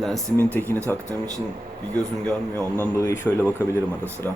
lensimin tekini taktığım için bir gözüm görmüyor. Ondan dolayı şöyle bakabilirim ara sıra.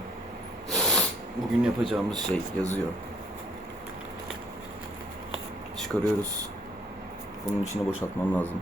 Bugün yapacağımız şey yazıyor. Çıkarıyoruz. Bunun içine boşaltmam lazım.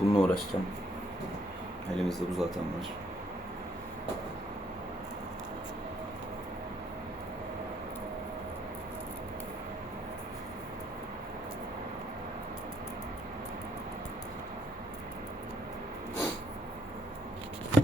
Bununla uğraşacağım. Elimizde bu zaten var. Bu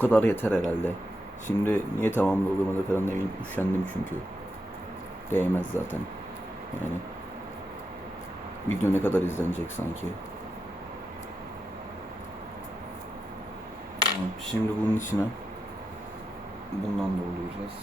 kadar yeter herhalde. Şimdi niye tamamladığıma da falan emin üşendim çünkü. Değmez zaten. Yani video ne kadar izlenecek sanki. Tamam, Şimdi bunun içine bundan dolduracağız.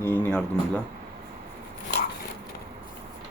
Neyin yardımıyla?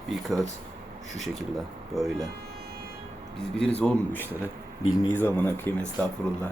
Bir kağıt şu şekilde böyle. Biz biliriz oğlum bu işleri. Bilmeyiz amına koyayım estağfurullah.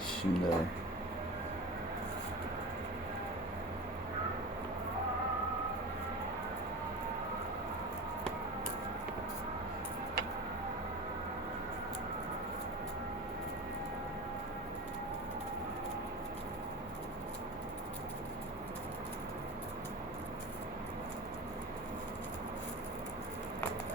Şimdi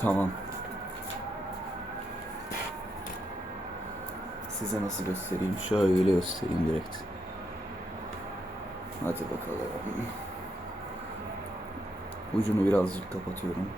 tamam. Size nasıl göstereyim? Şöyle göstereyim direkt. Hadi bakalım. Ucunu birazcık kapatıyorum.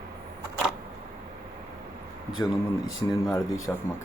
Canımın içinin verdiği çakmak.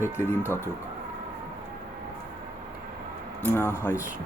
Beklediğim tat yok. Ha, hayır.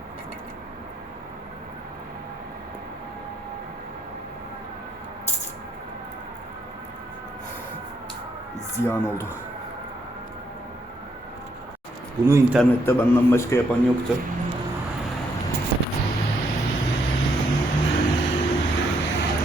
Ziyan oldu. Bunu internette benden başka yapan yoktu.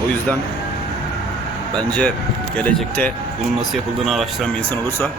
O yüzden bence gelecekte bunun nasıl yapıldığını araştıran bir insan olursa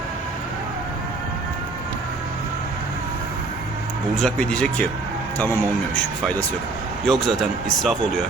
bulacak ve diyecek ki tamam olmuyormuş bir faydası yok. Yok zaten israf oluyor.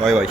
Bay bay.